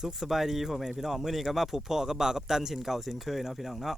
สุขสบายดีพ่อแม่พี่น้องมื้อนี้ก็มาพบพ่อกับบ่าวกับตันสินเก่าสินเคยเนาะพี่น้องเนาะ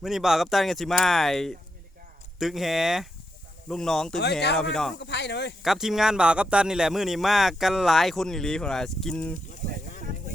มื้อนี้บ่าวกับตันก็สิมาไอ้ตึกแฮลุงน้องตึกแฮเนาะพี่น้องลูกกระไพ่เลยกับทีมงานบ่าวกับตันนี่แหละมื้อนี้มากันหลายคนอีหลีพุ่นน่ะกิน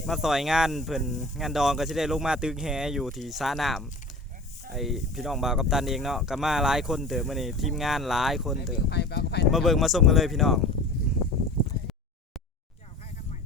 มาซอยงานเพิ่นงานดองก็สิได้ลงมาตึกแฮอยู่ที่สระน้ำไอ้พี่น้องบ่าวกับตันเองเนาะก็มาหลายคนเติมมื้อนี้ทีมงานหลายคนเติมมาเบิ่งมาส้มกันเลยพี่น้อง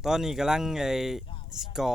ตอนนี้กำลังไอ้ ก่อ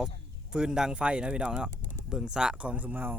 ฟืนดังไฟนะพี่น้องเนาะเบิ่งสระของซุมเฮา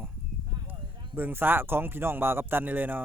เบิ่งสระของพี่น้องบ่าวกับตันนี่เลยเนาะ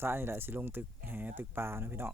สระนี่แหละสิลงตึกแหตึกปลานะพี่น้อง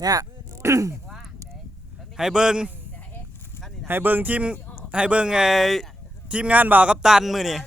เนี่ยให้เบิ่งให้เบิ่งทีมให้เบิ่งไอ้ทีมงานบ่าวกับตันมื้อนี้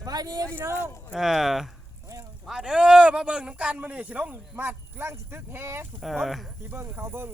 สบายดีพี่น้องเออมาเด้อมาเบิ่งน้ำกันมานี่สิลงมาล่างสิตึกแฮทุกคนเออที่เบิ่งเขาเบิ่ง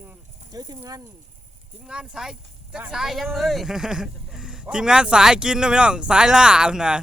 เจอทีมงานทีมงานสายจักสายยังเลยทีมงานสายกินนะพี่น้องสายล่าพุ่นนะ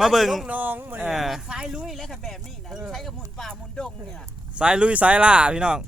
มาเบิ่งลน้องมาเอเนี่ยอสายลุยและถ้าแบบนี้นะเออใช้กับหมุนป่าหมุนดงเนี่ยสายลุยสายล่าพี่น้อง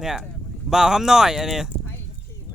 เนี่ย บ่าวคำน้อยอันนี้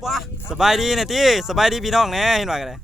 ว้าสบายดีเนี่ยที่สบายดีพี่น้องแน่เห็นว่ากันเลย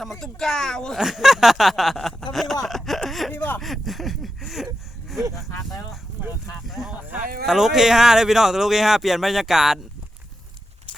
สมัครตุ้มก้าวะก็พี่บอกพี่บอ กหักแล้วหักแล้วตลกเฮฮาเลยพี่น้องตลกเฮฮาเปลี่ยนบรรยากาศ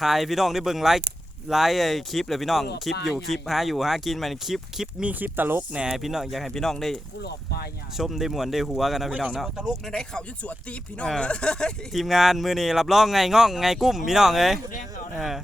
ถ่ายพี่น้องได้เบิ่งไลฟ์ไลฟ์ไอ้คลิปเลยพี่น้องคลิปอยู่คลิปหาอยู่หากินมันคลิปคลิปมีคลิปตลกแหน่พี่น้องอยากให้พี่น้องได้กูหลอกปลายเนี่ยชมได้มวนได้หัวกันนะพี่น้องเนาะตลกในไหนเขาจนสวดตีบพี่น้องเออเลยทีมงานมือนี้รับรองไงง่องไงกุ้มพี่น้องเอ้ยแดงเขาเออ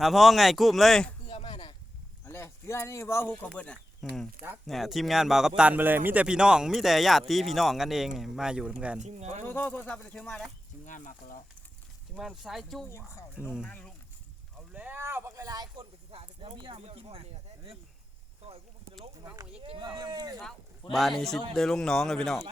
หาพ่อไงกุ้มเลยเกลือมาน่ะอะไรเกลือนี่บ่ฮุกเขาเบิดน่ะ อืมจักเนี่ยทีมงานบ่าวกับตันไปเลยมีแต่พี่น้องมีแต่ญาติพี่น้องกันเองนี่มาอยู่ร่วมกัน ทีมงาโทนษโทษโทรศัพท์ไปถือมาได้ทีมงานมากันแล้วทีมงานสายจุ้อืม เอาแล้วบักหลายๆคนก็สิพาจะลงเดียวมากินน่ะซอยกูมึงจะลงเอาอย่ากินเอาบ้านนี้สิได้ลุงน้องเลยพี่น้อง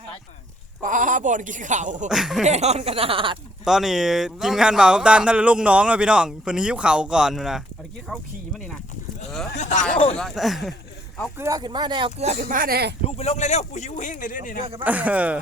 ปลาบ่อนกินข้าวแน่นอนขนาดตอนนี้ทีมงานบ่าวกับตันท่านลุงน้องเลยพี่น้องเพิ่นหิวเข่าวก่อนพุ่นนะเมื่อกี้เขาขี่มันนี่นะตาย เอาเกลือขึ้นมาแน่เอาเกลือขึ้นมาแน่ลุงไปลงเลยเร็วกูหิวเฮงเลยเด้อนี่นะเออ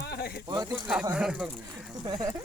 เปิดที่ข้าว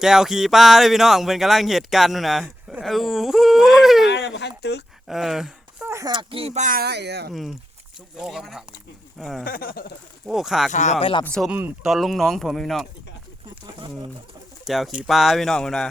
แจวขี่ปลาเลยพี่น้องเพิ่นกำลังเห็ดกันพุ่นนะอู้หูยพันตึกเออกี่ปลาอะไรอะอืมโอ้กำลังเออโอ้ขากพี่น้องไปหลับสมตอนลุงน้องผมพี่น้องอืมแจวขี่ปลาพี่น้องพุ่นนะ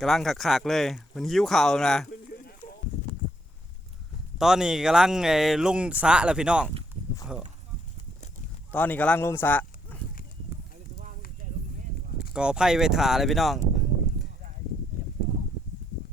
กำลังขากๆเลยเพิ่นหิวเข่าวนะ ตอนนี้กำลังไอ้ลุงสะแล้วพี่น้อง ตอนนี้กำลังลุงสะก่อไผ่ไว้ถาเลยพี่น้อง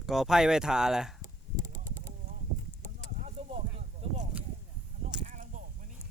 ก่อไผ่ไว้ถาเลย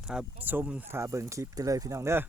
ครับชมถาเบิ่งคลิปกันเลยพี่น้องเด้อ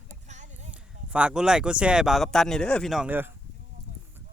ฝากกดไลค์กดแชร์บ่าวกับตันนี่เด้อพี่น้องเด้อ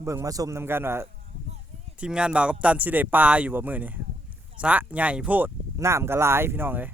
เบิ่งมาชมนำกันว่าทีมงานบ่าวกับตันสิได้ปลาอยู่บ่มื้อนี้ สะใหญ่โพดน้ำกระลายพี่น้องเลย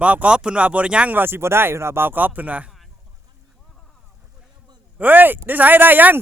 บาวกอฟเพิ่นว่าบ่ได้ยังว่าสิบ่ได้เพิ่นว่าบาวกอฟเพิ่นว่าเฮ้ยได้ใส่ได้ยัง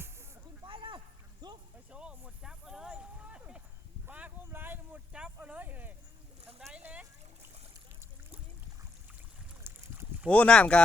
โอ้น้ำกะ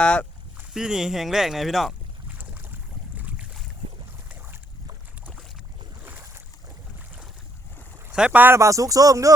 ปีนี้แห้งแล้งไงพี่น้อง ส่ปลาน่ะบ่าวสุกโซ่มดู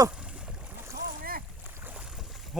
โห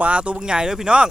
ปลาตัวบึงใหญ่เลยพี่น้อง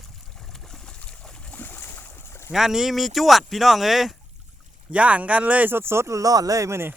งานนี้มีจวดพี่น้องเอ้ยย่างกันเลยสดๆร้อนๆเลยมื้อนี้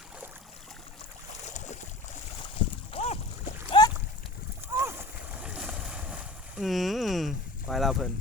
อืมไปแล้วเพิ่น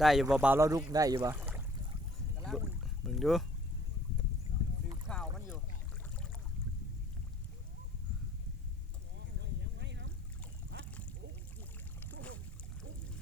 ได้อยู่บ่เบาๆแล้วลุกได้อยู่บ่มึงดู ถือข้าวมันอยู่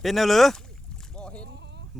เป็นแนวหรือบ่เห็น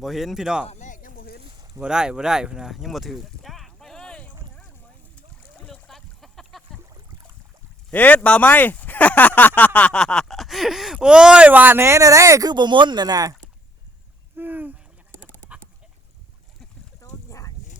บ่เห็นพี่น้องตอนแรกยังบ่เห็นบ่ได้บ่ได้พุ่นนะยังบ่ถือเฮ็ดบ่าวไหม โอ้ยหวานแหน่เด้คือบ่มุนน่ะนะ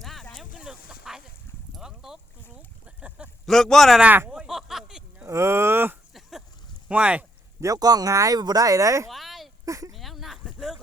หน้าแม่ก็เลือกตายระวังตกลุกเลิกบ่น่ะนะเออห่วยเดี๋ยวกล้องหายบ่ได้เด้ ว้ายมียังหนักลึก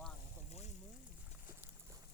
ว่างสมุยมึง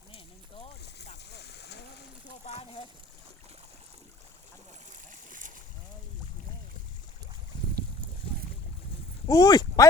นี่หนึ่งต้นดักเลยมึงโชว์ปลาเนี่ยอุ้ยไป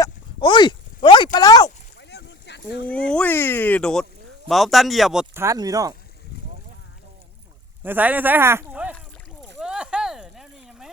อุ้ยเฮ้ยไปแล้วอุ้ยโดดเบาตันเหยียบบททันพี่น้องในสายในสายฮะ เฮ้ยเฮ้ยแนวนี้ยังไหม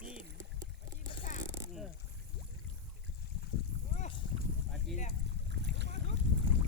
จีน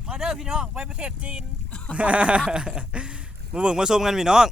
มาเด้อพี่น้องไปประเทศจีนมาเบิ่งมาชมกันพี่น้อง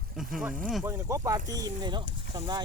บ่ยังก็ปลาจีนเลยเนาะทำได้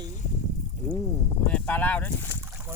อู้บ่ได้ปลาลาวเด้อ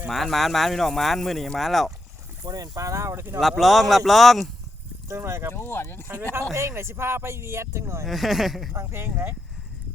หมานหมานหมานพี่น้องหมานมื้อนี้หมานแล้วบ่ได้เห็นปลาลาวเลยพี่น้องรับรองรับรองจังหน่อยครับจวดยังหันไปทางเพลงหน่อยสิพาไปเวียดจังหน่อยทางเพลงไหน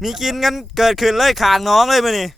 มีกินกันเกิดขึ้นเลยขางน้องเลยมื้อนี้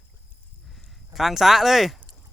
ขางสระเลย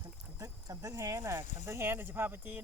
กันตึกกันตึกแฮน่ะกันตึกแฮเดี๋ยวสิพาไปจีน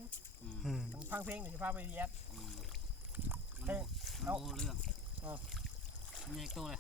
กันฟังเพลงเดี๋ยวสิพาไปเวียด เอาเรื่องใหญ่โตเลย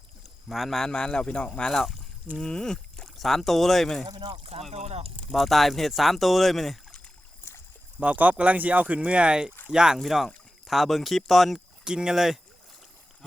มานมานมานแล้วพี่น้องมานแล้วอืมสามตัวเลยมื้อนี้แล้วพี่น้องสามตัวเนาะเบาตายเป็นเห็ดสามตัวเลยมื้อนี้เบากอบกำลังสิเอาขึ้นเมื่อยย่างพี่น้องทาเบิงคลิปตอนกินกันเลย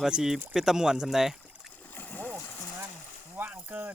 ว่าสิเป็นตะมวนสำใดโอ้ทีมงานว่างเกิน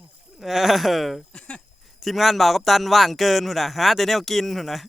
ทีมงานเบากัปตันว่างเกินพุ่นน่ะหาแต่แนวกินพุ่นนะ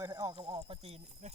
เออป่วยออกกับออกปลาจีนเนี่ย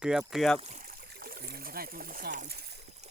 เกือบเกือบมันจะได้ตัวที่สาม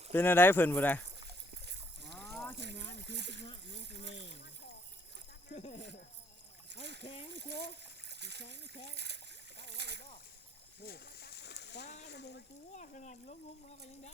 เป็นอะไรเพิ่นพุ่นน่ะอ๋อทีมงานคือทีมงานนี่คือนี่ไอ้แข็งโชว์แข็งแข็งเอาไว้บ่โอ้ปลาเนี่ยมันกลัวขนาดล้มลุกมาก็ยังได้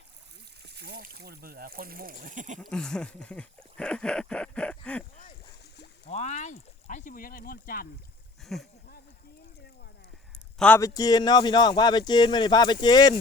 โอ้กูเบื่อคนหมู่ว้ายไอ้ชิบุยังได้นวลจันทร์ พาไปจีนจังหวัดน่ะ พาไปจีนเนาะพี่น้องพาไปจีนมื้อนี้พาไปจีน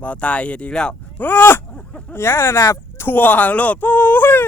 บ่าวตายเฮ็ดอีกแล้วเฮ้ออิหยังนั่นนะทั่วหางโลดปุ้ย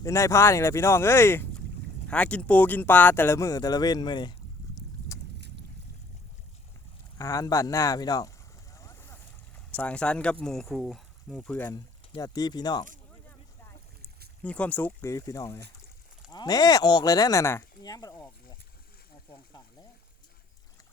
เป็นนายพานอีกแล้วพี่น้องเอ้ยหากินปูกินปลาแต่ละมือแต่ละเว้นมื้อนี้อาหารบ้านหน้าพี่น้องสร้างสรรค์กับหมู่ครูหมู่เพื่อนญาติพี่น้องมีความสุขเด้อพี่น้องเลย แน่ออกเลยนะน่ะน่ะยังมันออกเลยเอาฟองขาดแล้ว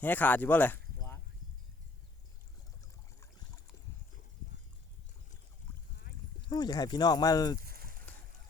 แหขาดอยู่บ่เลยว้ายอู้อยากให้พี่น้องมา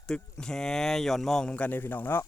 ตึกแหย้อนมองนำกันเด้อพี่น้องเนาะ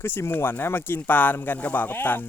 คือสิม่วนนะมากินปลานำกันกับบ่าวกับตัน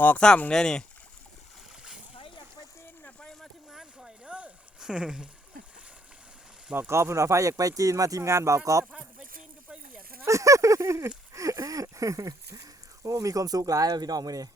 ออกซ้ำมึงได้นี่ใครอยากไปจีนน่ะไปมาทีมงานข่อยเด้อบ่าวกอบเพิ่นว่าไฟอยากไปจีนมาทีมงานบ่าวกอบพาไปจีนก็ไปเวียดเท่านั้น โอ้มีความสุขหลายแล้วพี่น้องมื้อนี้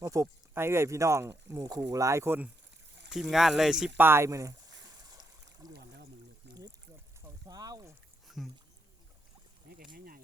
มาพบไอ้เอ้ยพี่น้องหมู่คู่หลายคน ทีมงานเลยสิปลายมื้อนี้มันด่วนแล้วมึงลึกนะนิดกับเขาเช้านี่ก็แค่ใหญ่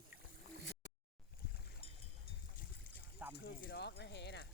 ต่ำคือแห้งกี่ดอกไม่เห็นน่ะ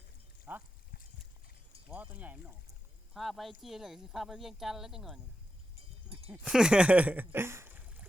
ว่าตัวใหญ่มันออกพาไปจีนเลยสิพาไปเวียงจันทร์แล้วจังหน่อยนี่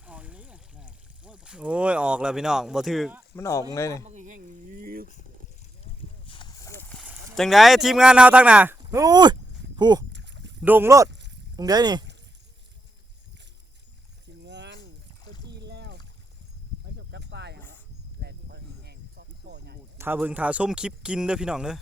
ออกอย่างนี้อะได้ โอ้ยโอ้ยออกแล้วพี่น้องบ่ถึกมันออกเลยนี่มันแห้งจังไดทีมงานเฮาทั้งน่ะอุ้ยผู้ดงโลดตรงไดนี่ทีมงานไปจีนแล้วไปจบจับปลาอย่างเงี้ยแหลกเพิ่งแห้งซอสโซ่ใหญ่ถ้าเบิ่งถ้าส้มคลิปกินเด้อพี่น้องเด้อ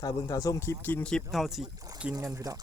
ถ้าเบิ่งถ้าส้มคลิปกินคลิปเฮาสิกินกันพี่น้อง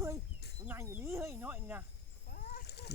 เฮ้ยมันใหญ่อยู่นี่เฮ้ยน้อยนี่นะ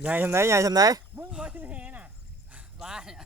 ใหญ่ทำไดใหญ่ทำไดมึงว่าชื่อเฮน่ะบ้าเนี่ย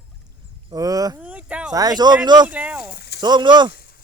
เออ เอ้ยเจ้าสายเวีงส้มจันทร์ดูอีกแล้วส้มดู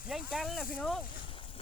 เวียงจันทร์แล้วพี่น้อง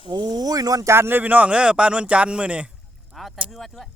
โอ้ยนวลจันทร์เด้อพี่น้องเด้อปลานวลจันทร์มื้อนี้เอาแต่คือว่าช่วย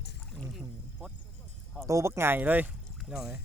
โตบักใหญ่เลยพี่น้องเอ้ย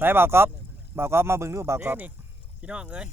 สายบ่าวก๊อฟ บ่าวกอบมาเบิ่งดูบ่าวกอบเด้นี่พี่น้องเอ้ย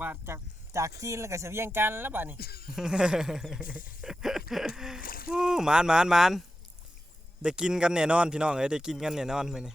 บาดจากจากจีนแล้วก็เสเวียงจันทร์แล้วบาดนี่ อู้หมานหมานหมาน ได้กินกันแน่นอนพี่น้องเอ้ยได้กินกันแน่นอนมื้อนี้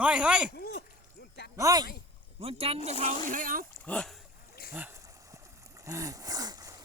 น้อยเฮ้ยน้อยนวลจันทร์จะเผานี่เฮ้ยเอา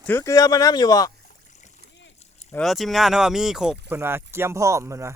ถือเกลือมานํอยู่บ่เออทีมงานเฮาว่ามีครบเพิ่นว่าเกียมพร้อมเพิ่นว่า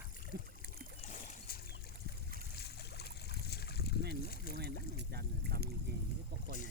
แม่นนโมเมนต์นั่นอย่างจันตำแห้งที่ปกคอใหญ่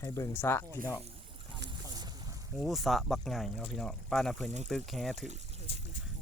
ให้เบิ่งสระพี่น้องตำเปิดโอ้สระบักใหญ่เนาะพี่น้องป้าน่ะเพิ่นยังตึกแฮถือ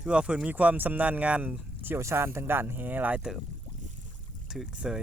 ถือว่าเพิ่นมีความชำนาญงานเชี่ยวชาญทางด้านแฮหลายเติบถึกเสย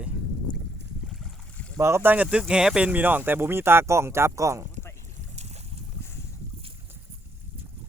บอกกับตันก็ตึกแฮเป็นพี่น้อง แต่บ่มีตากล้องจับกล้อง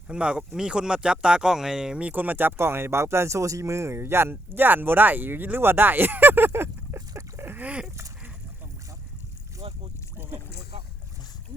เพิ่นบอกว่ามีคนมาจับตากล้องให้มีคนมาจับกล้องให้บอกกับตันโชว์ซีมือย่านย่านบ่ได้หรือว่าได้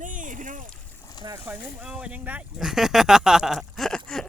นี่พี่น้องขนาดข่อยงุ้มเอากันยังได้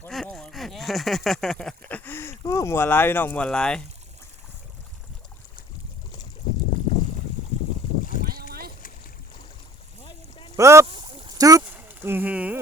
คนโง่คนแห้ง โอ้หมัวลายพี่ น้องหมัวลายเอาไหมเอาไหมเฮ้ยยังจันปึ๊บจึ๊บอือหือ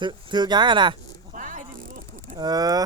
ถือถือยังอะนะตายดิมึงเออ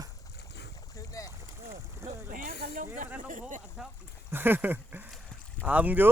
แห้งกันลงกันลงโหครับเอามึงดู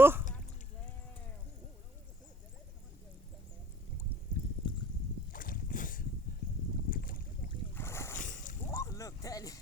เลิกแค่นี้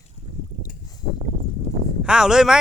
ห้าวเลยไหม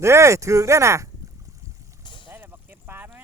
เด้ถือได้น่ะได้เลยบอกเก็บปลาไหม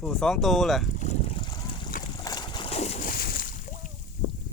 สู่สองตัวเลย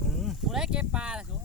อืมกูได้เก็บปลาเลยสู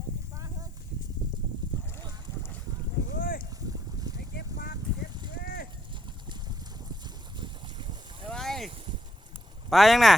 ปลายังน่ะ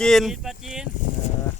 จีน จีนปลาจีนเออ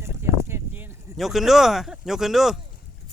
จะไปเที่ยวประเทศจีนยกขึ้นดู ยกขึ้นดู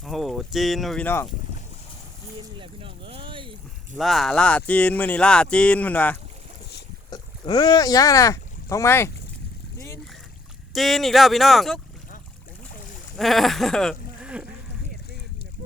โอ้โห จีนว่ะพี่น้อง จีนนี่แหละพี่น้องเอ้ยล่าล่าจีนมือนี่ล่าจีนมันวะเอออีหยังนะท้องไหมจีนจีนอีกแล้วพี่น้องซุก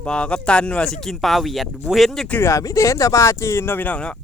บอกกับตันว่าสิกินปลาเวียดบูเห็นจะเขือไม่เห็นแต่ปลาจีนเนาะพี่น้องเนาะ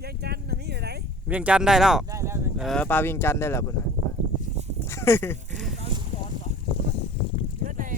เวียงจันทร์อันนี้อยู่ไหน เวียงจันทน์ได้แล้ว ได้แล้วเวียงเอจันทอร์ปลาเวียงจันทน์ได้แล้วพุ่นน่ะ เหลือแต่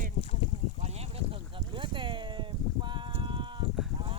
วันนี้ก็ถึงครับเหลือแต่ปลาปลา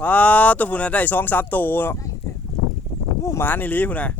ปลาตัวพุ่นน่ะได้สองสามตัวเนาะโอ้หมานี่ลีพุ่นน่ะ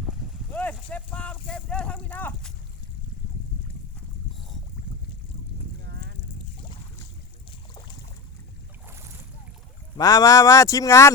เฮ้ยเก็บปลาเก็บเด้อทั้งพี่น้องงานมามามาทีมงาน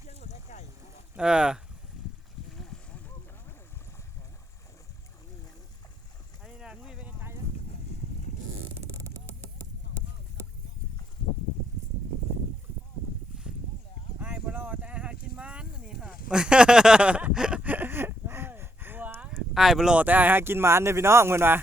เชียงหลุดได้ไก่ เอออันนี้นะนี่ไปไกลๆนะไอ้บ่รอแต่อาหารกินมันอันนี้ค่ะเฮ้ยหัวไอ้ายบลอแต่ไอ้ายหากินหมันเนี่ยพี่น้องเพิ่นว่า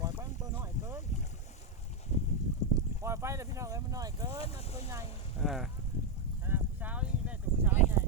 ปล่อยไปมันตัวน้อยเกินปล่อยไปเลยพี่น้องเอ้ยมันน้อยเกินมันตัวใหญ่ เออ อ่าผู้เช้านี่ได้แต่ผู้เช้าใหญ่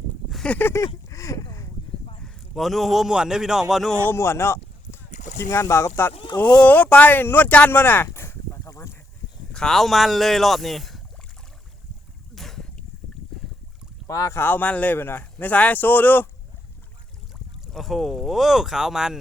เว่านัวหัวหมวนเด้อพี่น้องว่านัวหัวหมวนเนาะทีมงานบ่าวกับตัด โอ้โหไปนวลจันทร์มาน่ะ ขาวมันเลยรอบนี้ปลาขาวมันเลยเป็นไงในสายโซดูโอ้โหขาวมัน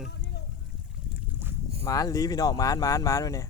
มานลีพี่น้องมานมานมานไปเนี่ย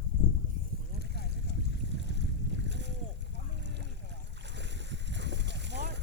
มอส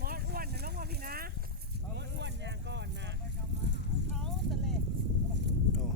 มอสอ้วนนะน้องว่าพี่นะมอสอ้วนอย่างก่อนนะเขาทะเล โอ้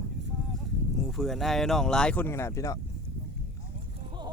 หมูเพื่อนไอ้น้องหลายคนขนาดพี่น้องโอ้โห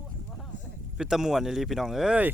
อ้วนมากเลยเป็นตะมวนนี่ลีพี่น้องเอ้ย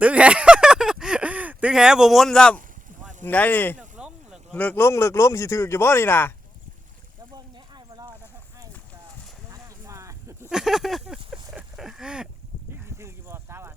ตึกแฮตึกแฮบ่มนซ้ำได้นี่เลิกลงเลิกลงเลิกลงเลิกลงสิถืออยู่บ่นี่น่ะแล้วเบิ่งเนี้ยไอ้มารอดนะครับไอ้จะลงกินมานี่สิถือกี่บอสาวอะ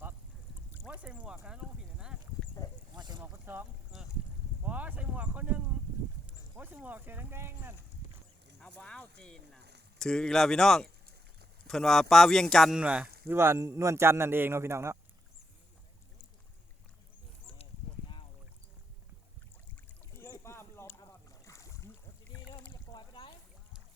ก๊อฟโอ้ยใส่หมวกนะลงผิดนะนะโอ้ยใสองบอใส่หมวกคนหนึ่งบอใส่หมวกเขียแดงๆนั่นเอาว้าวจีนน่ะถืออีกแล้วพี่น้องเพิ่นว่าปลาเวียงจันทร์ว่ะหรือว่านวลจันทร์นั่นเองเนาะพี่น้องเนาะ ที่เฮ้ยป้ามันล้อมเอามาทีนี้เริ่มมันจะปล่อยไปได้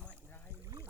ไม่ได้นี่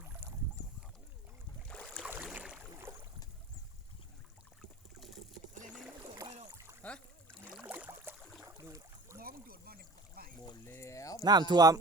น้ำท่วม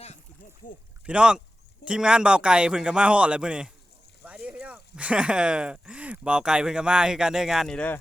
พี่น้องทีมงานเบาไก่เพิ่นก็มาฮอดแล้วมื้อนี้ไปดิพี่น้องเบาไก่เพิ่นก็มาคือกันเด้องานนี่เด้อ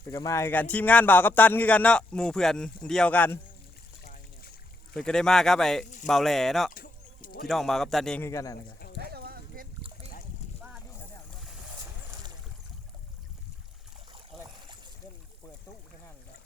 เพิ่นก็มาคือกันทีมงานเบากับตันคือกันเนาะหมู่เพื่อนเดียวกันเพิ่นก็ได้มาครับไอ้เบาแหล่เนาะพี่น้องเบากับตันเองคือกันนั่นแหละครับได้แต่ว่าเพชรบ้านนี่นะเนี่ยเล่นเปิดตู้แค่นั้นเลย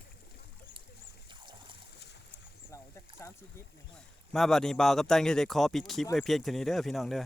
เหล่าจักสามสิบลิตรเนี่ยห้อยมาบัดนี้เบากับตันก็จะได้ขอปิดคลิปไว้เพียงเท่านี้เด้อพี่น้องเด้อ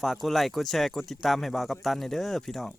ฝากกดไลค์กดแชร์กดติดตามให้เบากับตันหน่อยเด้อพี่น้อง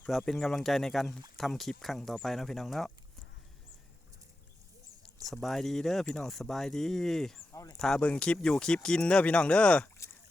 เพื่อเป็นกำลังใจในการทำคลิปครั้งต่อไปเนาะพี่น้องเนาะสบายดีเด้อพี่น้องสบายดีเอาเลยถ้าเบิ่งคลิปอยู่คลิปกินเด้อพี่น้องเด้อ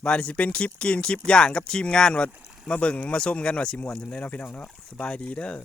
บ้านนี้สิเป็นคลิปกินคลิปย่างกับทีมงานว่ามาเบิ่งมาส้มกันว่าสิม่วนจังไดเนาะพี่น้องเนาะสบายดีเด้อ